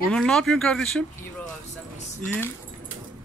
Onur ne yapıyorsun kardeşim? İyi bro abi sen nasılsın? İyiyim.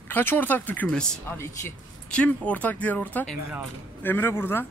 Kaç ortaklı kümes? Abi iki. Kim ortak diğer ortak? Emre abi. Emre burada.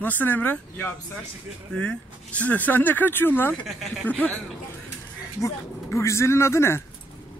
Nasılsın Emre? İyi abi sen. İyi. Siz, sen de kaçıyorsun lan. bu, bu güzelin adı ne?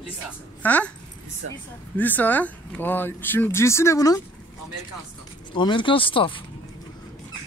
Lisa. Ha? Lisa. Lisa ha? Vay. Şimdi cinsi ne bunun? Amerikan staff. Amerikan staff.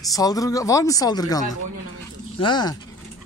Saldırı var mı? Abi oyun oynamaya çalışıyor. He.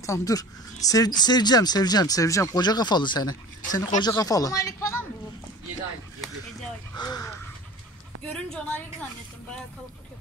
Tamam dur. Sev, seveceğim, seveceğim, seveceğim. Koca kafalı seni. Seni koca kafalı. Onaylık falan mı bu? 7 ay. 7 ay. Oo. Görünce onaylık zannettim. Bayağı kalıplık yok.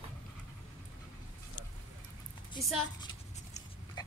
İsa.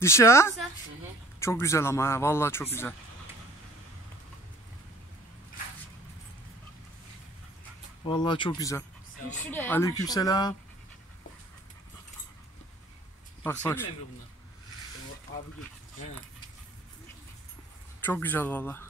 Dişi ha? İsa. Çok güzel ama ha. Vallahi çok güzel. Vallahi çok güzel. Aleykümselam. Bak bak. Çok güzel vallahi. maşallah.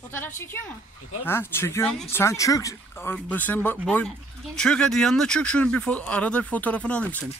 Fotoğraf çekiyor mu? Ha çekiyorum. Sen çök. Bu Sen ba- boy çök hadi yanına çök şunun bir fo- arada bir fotoğrafını alayım senin.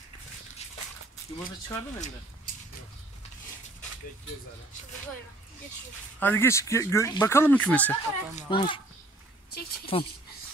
Yumurta çıkardı mı Emre? Böyle. Geçiyor. Hadi geç gö- gö- bakalım mı kümesi? Onur. Çek çek. Tamam.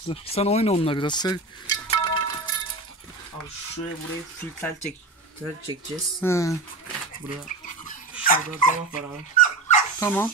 Dur. Sen oyna onunla biraz. Sev. Abi şuraya burayı full tel çek tel çekeceğiz. He. Buraya. Şurada dolap var abi. Tamam.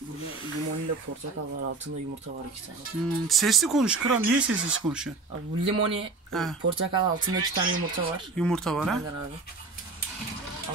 Burada limon ile portakal var. Altında yumurta var iki tane. Hmm, sesli konuş kral. Niye sessiz konuşuyorsun? Abi bu limoni, He. portakal altında iki tane yumurta var. Yumurta var ha. Abi.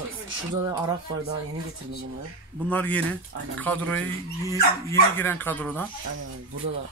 Abi şurada da Arap var daha yeni getirdim bunları. Bunlar yeni. Aynen. Kadroya y- yeni giren kadrodan. Aynen abi burada da.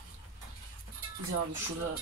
Biz abi şurada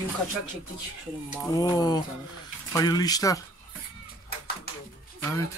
dün kaçak çektik. Şöyle mavi Oo. var bir tane. Hayırlı işler. Evet.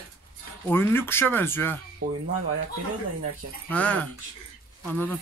Oyunlu kuşa benziyor ha. Oyunlu abi ayak veriyor da inerken. He. Anladım.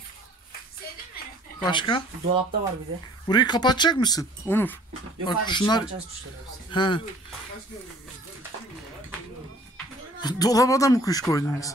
Başka? Dolapta var bir de. Burayı kapatacak mısın? Onur. Yok Bak abi şunlar- çıkaracağız kuşları hepsini. He. Dolaba da mı kuş koydunuz?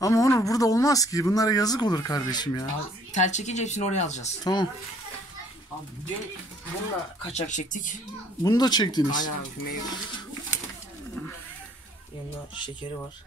Ama Onur burada olmaz ki. Bunlara yazık olur kardeşim ya. Abi tel çekince hepsini oraya alacağız. Tamam. Abi dün bununla kaçak çektik. Bunu da çektiniz. Aynen abi meyve. Yanında şekeri var.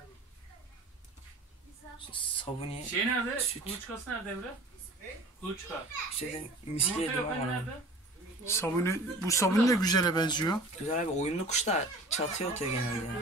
Sabuni, Şey nerede? Kuluçkası nerede Emre? Kuluçka. işte miski var abi. nerede? Sabuni, bu sabun de güzele benziyor. Güzel abi oyunlu kuş da çatıya atıyor genelde yani.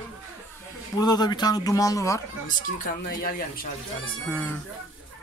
Burada da bir tane dumanlı var. Miskin kanına yer gelmiş abi bir tanesi.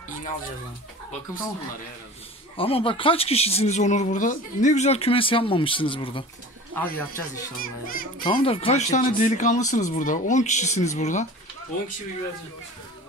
İğne alacağız onu. Bakımsız bunlar ya herhalde. Ama bak kaç kişisiniz Onur burada? Ne güzel kümes yapmamışsınız burada. Abi yapacağız inşallah ya. Tamam da kaç tane delikanlısınız burada? 10 kişisiniz burada. 10 kişi bir güvercin.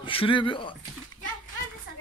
Şuraya bir Gel hadi sen.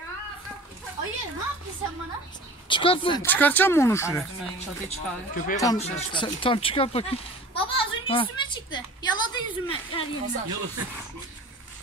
Ayı ne yaptın sen bana? çıkart çıkartacak mı onu şuraya? Çatıya çık abi. Köpeğe Tam bak. sen, tam çıkart bakayım. Baba az önce üstüme çıktı. Yaladı yüzüme her yerimden.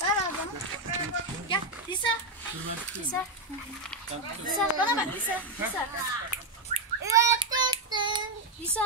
Ver abi bana. Gel Lisa. Lisa. Lisa bana bak Lisa. Lisa. Lisa.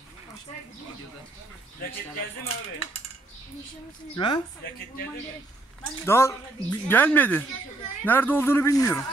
anam. Lisa sen. Ha? Daha bi- gelmedi. Nerede olduğunu bilmiyorum.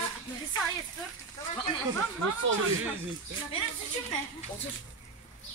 Hayır dur. Nasıl oldu? Benim suçum ne? 30.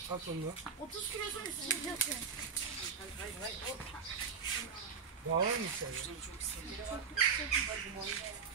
At onu. 30 kilosun yatıyor. Daha var mı içeride?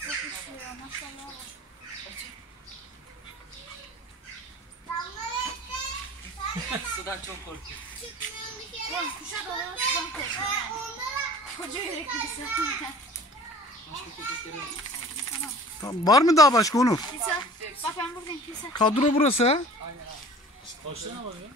Çok güçlü ya maşallah. Sudan çok korkuyor. Lan kuşa dalıyor sudan korkuyor. Koca yürekli bir sen. Tamam, var mı daha başka Onur? Lisa bak ben buradayım Lisa. Kadro burası ha. Başlarına bak ya.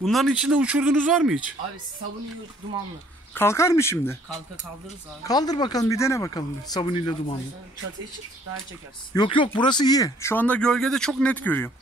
Bunların içinde uçurdunuz var mı hiç? Abi sabuni dumanlı. Kalkar mı şimdi? Kalka kaldırırız abi. Kaldır bakalım bir dene bakalım. bir, Sabuniyle dumanlı. Çatıya çık daha çekersin. Yok yok burası iyi. Şu anda gölgede çok net görüyorum.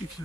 İki.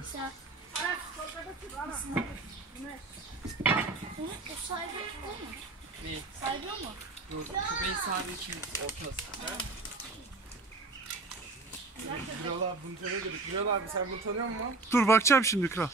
Ne? O mu? Dur. Köpeğin sahibi için ortası. Birol abi bunu tanıyor. Birol abi sen bunu tanıyor musun? Dur bakacağım şimdi kral.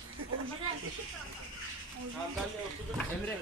Emre.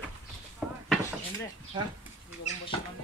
Emre. Yolun başından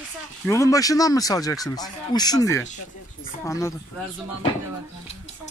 Lisa. Yolun başından mı salacaksınız? Uçsun diye. atıyoruz. Anladım. Ver zamanında yine ver kanka.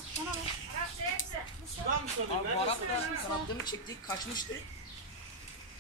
Lisa bana ver. Abi da kanatlarını çektik kaçmıştı.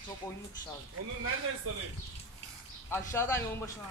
Çok oyunlu kuş abi. Onu nereden sanayım? Aşağıdan yolun başına.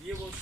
Niye boş?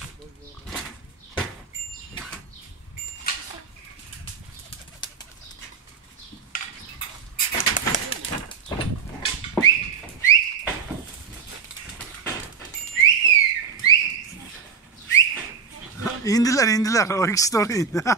İndiler indiler. O ikisi de oraya indi. Abi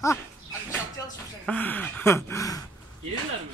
alışmışlar. Gelirler mi?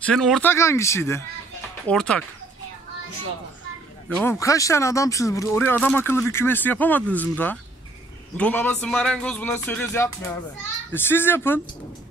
Senin ortak hangisiydi? Ortak. Ya oğlum kaç tane adamsınız burada? Oraya adam akıllı bir kümes yapamadınız mı daha? Bunun babası marangoz buna söylüyoruz yapmıyor abi. E siz yapın.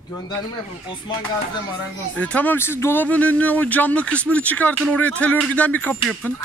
Gönderme yapalım. Osman Gazi'de marangoz. E tamam siz dolabın önüne o camlı kısmını çıkartın. Oraya tel örgüden bir kapı yapın.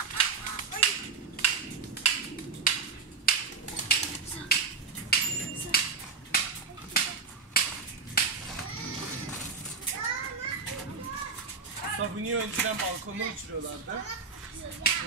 Sabuni'yi önceden balkonda uçuruyorlardı.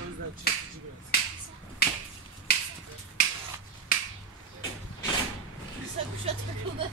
O yüzden çekici biraz. Lisa kuşa takıldı.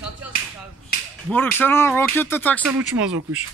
Çatıya alışmış abi kuş ya. Moruk sen ona roketle taksan uçmaz o kuş.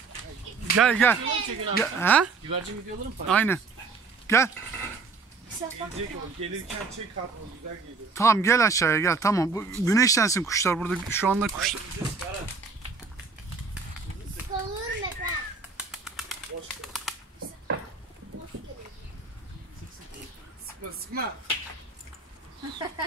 Gel gel. gel ha? Güvercin videoları mı Aynen. Gel. Gelecek o. Gelirken çek kart o güzel geliyor. Tamam gel aşağıya gel. Tamam. Bu güneşlensin kuşlar burada. Şu anda kuşlar. Kavurma ben. Boş ver. Sıkma sıkma.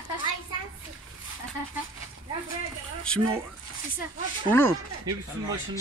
Ay sen sık. Şimdi o. Onur.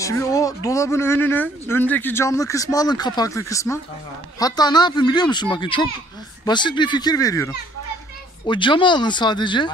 Şimdi o dolabın önünü, öndeki camlı kısmı alın kapaklı kısmı. Hatta ne yapın biliyor musun bakın çok basit bir fikir veriyorum. O camı alın sadece.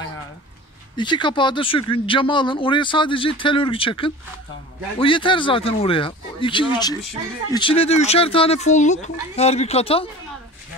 Abi. İki kapağı da sökün. Camı alın. Oraya sadece tel örgü çakın. Tamam. O yeter zaten oraya. İki, şimdi içine de üçer tane folluk her bir kata.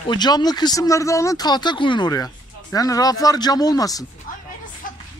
O camlı kısımları da alın tahta koyun oraya. Yani raflar cam olmasın.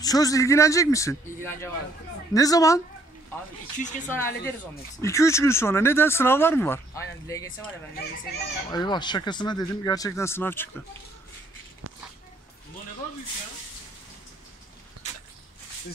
Söz ilgilenecek misin? İlgilence var. Ne zaman? Abi 2-3 gün sonra hallederiz onun hepsini. 2-3 gün sonra. Neden? Sınavlar mı var? Aynen LGS var ya ben LGS'yi Eyvah şakasına dedim. Gerçekten sınav çıktı. Bu ne kadar büyük ya? Şu,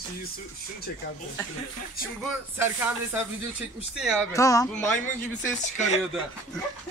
şunu çek abi. şunu. Şimdi bu Serkan abi sen video çekmiştin ya abi. Tamam. Bu maymun gibi ses çıkarıyordu.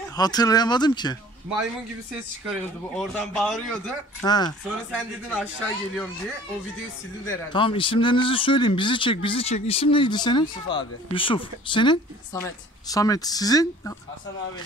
Hatırlayamadım ki. maymun gibi ses çıkarıyordu bu. Oradan bağırıyordu. He. Sonra sen dedin aşağı geliyorum diye. O videoyu sildin herhalde. Tamam isimlerinizi söyleyin. Bizi çek, bizi çek. İsim neydi senin? Yusuf abi. Yusuf. Senin? Samet. Samet. Sizin? Hasan abi.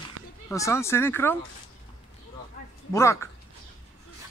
Hasan. Senin kral? Burak.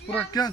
Burak gel.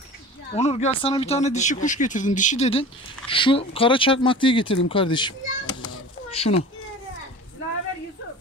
Onur gel sana bir tane dişi kuş getirdim. Dişi dedin. Şu kara çakmak diye getirdim kardeşim. Şunu.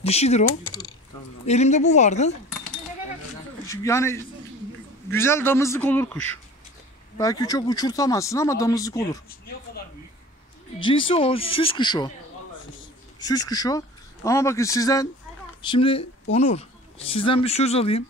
Dişidir o. Elimde bu vardı. Yani güzel damızlık olur kuş. Belki çok uçurtamazsın ama damızlık olur. Cinsi o, süs kuşu. Süs kuşu. Ama bakın sizden şimdi Onur sizden bir söz alayım.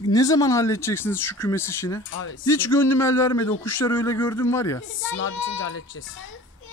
Ne zaman halledeceksiniz şu kümes işini? Abi Hiç gönlüm el vermedi. O kuşları öyle gördüm var ya. sınav bitince halledeceğiz.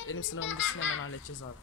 Benim sınavım bitsin hemen halledeceğiz abi.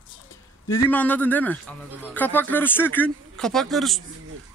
Dediğimi anladın değil mi? Anladım abi. Kapakları sökün. Kapakları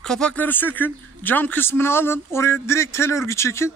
kapakları sökün. Cam kısmını alın. Oraya direkt tel örgü çekin.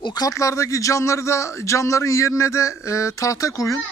O katlardaki camları da camların yerine de e, tahta koyun.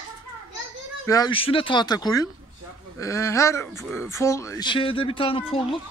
Veya üstüne tahta koyun. E, her fol şeye de bir tane folluk.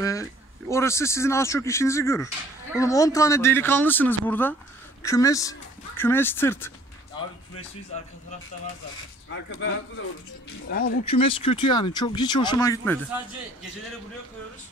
E, orası sizin az çok işinizi görür. Oğlum 10 tane delikanlısınız burada. Kümes kümes tırt. Abi kümesimiz arka tarafta var zaten. Arka tarafta da var. Ama bu kümes kötü yani. Çok hiç hoşuma gitmedi. Sadece geceleri buraya koyuyoruz.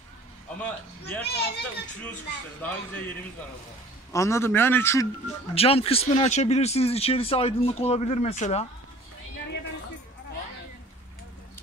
Ama diğer tarafta uçuruyoruz kuşları. Daha güzel yerimiz var orada. Anladım. Yani şu cam kısmını açabilirsiniz. İçerisi aydınlık olabilir mesela.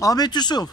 Ahmet Yusuf.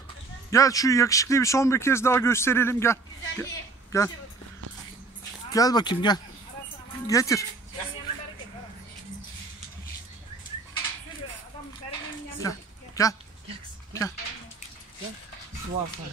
Gel şu yakışıklıyı bir son bir kez daha gösterelim. Gel. Gel. Gel, gel bakayım gel. Getir. Gel. Gel. Su var sana.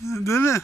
Değil mi?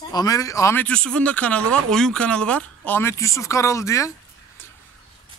Tamam Ahmet Yusuf'un da kanalı var. Oyun kanalı var. Ahmet Yusuf Karalı diye.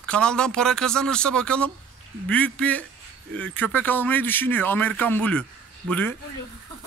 Kanaldan para kazanırsa bakalım büyük bir e, köpek almayı düşünüyor. Amerikan Blue. Blue.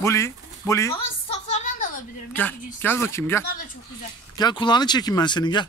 Bully. Bully. Ama stafflardan da alabilirim. Gel, ya, gel bakayım, gel. Bunlar da çok güzel. Gel kulağını çekeyim ben senin gel.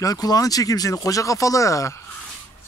Gel kulağını çekeyim seni koca kafalı.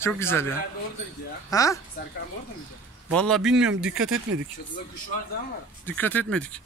Çok güzel ya. Oradaydı ya? Ha? Serkan orada mıydı? Vallahi bilmiyorum dikkat etmedik. Çatıda kuş vardı ama. Dikkat etmedik.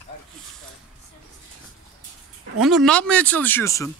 Onur ne yapmaya çalışıyorsun?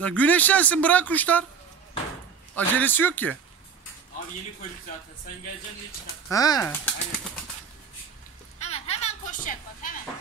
Ya güneşlensin bırak kuşlar. Acelesi yok ki. Abi yeni koyduk zaten. Sen geleceksin diye çıkar. He. Hemen hemen koşacak bak hemen.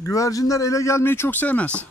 Güvercinler ele gelmeyi çok sevmez.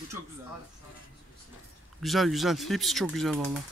Bu çok güzel. Güzel güzel. Hepsi çok güzel vallahi.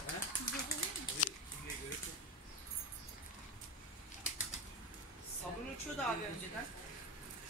Sabun uçuyordu abi önceden.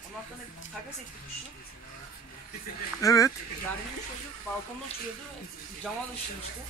Ondan sonra takas ettik kuşu. Evet. Verdiğimiz çocuk balkonda uçuyordu. Cama düşürmüştü.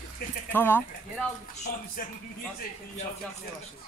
Tamam. Geri aldık kuşu. Abi sen niye çektin ya? Yapmaya başladık.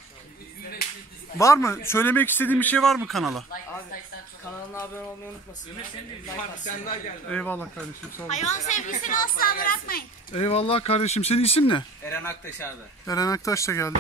Var mı? Söylemek istediğin bir şey var mı kanala? Kanalına abone olmayı unutmasın. Bir tane daha geldi. Eyvallah kardeşim sağ ol. Hayvan sevgisini asla bırakmayın. Eyvallah kardeşim. Senin isim ne? Eren Aktaş abi. Eren Aktaş da geldi.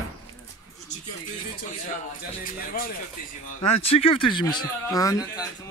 Çiğ köfteci çalışıyor. Caner'in yeri var ya. Köfteciyim abi. Ha, çiğ köfteci misin? Ha,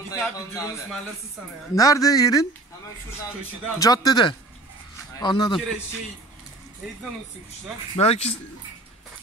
Git abi dürüm abi. ısmarlasın sana ya. nerede yerin? Hemen şurada abi. Köşede abi. Caddede. Anladım. Bir kere şey... Neydi lan o kuşlar? Belki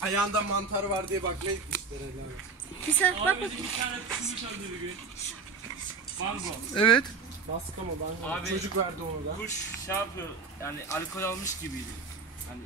Ayağında mantar var diye bak ne etmişler herhalde. Güzel bak Abi bizim bir tane kuşumuz öldü bir gün. Mango. evet. Baskı ama ben Abi- çocuk verdi onu da. Kuş şey yapıyor. Yani alkol almış gibiydi. Hani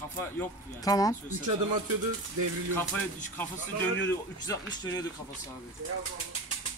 kafa yok yani. Tamam. Üç adım atıyordu devriliyordu. Kafaya düş, kafası dönüyordu. 360 dönüyordu kafası abi.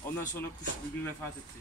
Ondan sonra kuş bir gün vefat etti.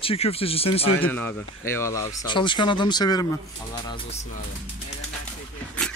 Çiğ köfteci seni sevdim. abi. Eyvallah abi sağ ol. Çalışkan adamı severim ben. Allah razı olsun abi.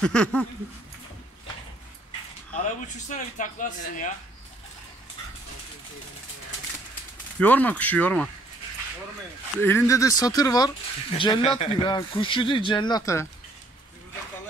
Araba uçursana bir takla atsın ya. Yorma kuşu yorma. Elinde de satır var. Cellat gibi ha. Kuşçu değil cellat ha.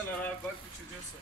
Falan ara bak uçuruyorsa.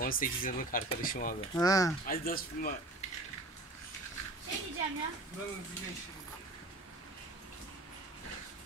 18 yıllık arkadaşım abi. He. Hadi daş bulma. şey diyeceğim ya.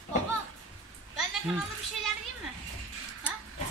Baba ben de kanalda bir şeyler diyeyim mi?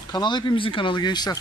Kanal hepimizin kanalı gençler.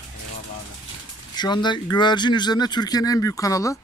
Şu anda güvercin üzerine Türkiye'nin en büyük kanalı.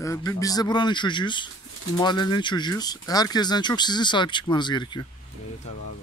Ee, bi- biz de buranın çocuğuyuz. Bu mahallenin çocuğuyuz. Herkesten çok sizin sahip çıkmanız gerekiyor. Evet abi abi.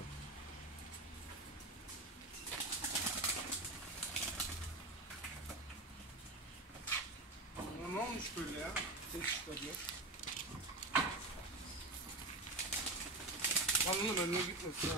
Ama ne olmuş böyle ya? Çıkarıyor. Lan oğlum önüne gitmesin ha.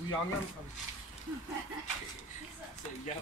Bu yan yan kalmış. Gel.